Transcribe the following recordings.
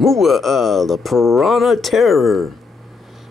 Mua, the Piranha Terror.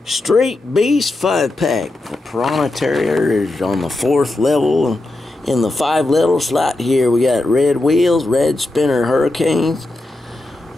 Street Beast 5 pack. The Piranha Terror is on the fourth level. In the five level slot here, we got red wheels, red spinner hurricanes,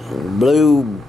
blue,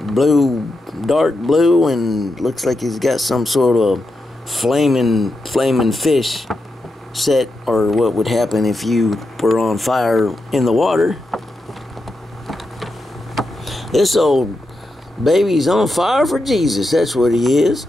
blue, dark blue, and looks like he's got some sort of flaming, flaming fish set, or what would happen if you were on fire in the water. This old baby's on fire for Jesus. That's what he is.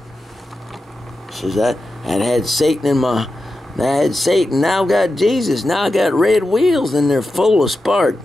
Says I had Satan in my I had Satan, now I got Jesus, now I got red wheels and they're full of spark.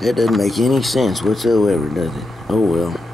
That doesn't make any sense whatsoever, does it? Oh well.